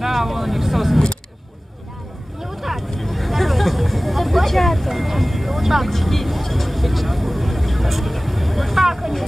Да, вон у них соски. Не вот так. Запечатано. Вот так. Вот так они.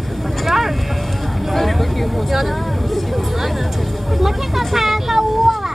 Смотри, какая корова.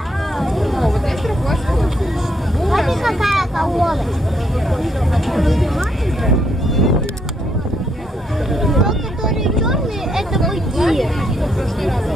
Смотри, какая корова. Нет, в прошлый раз.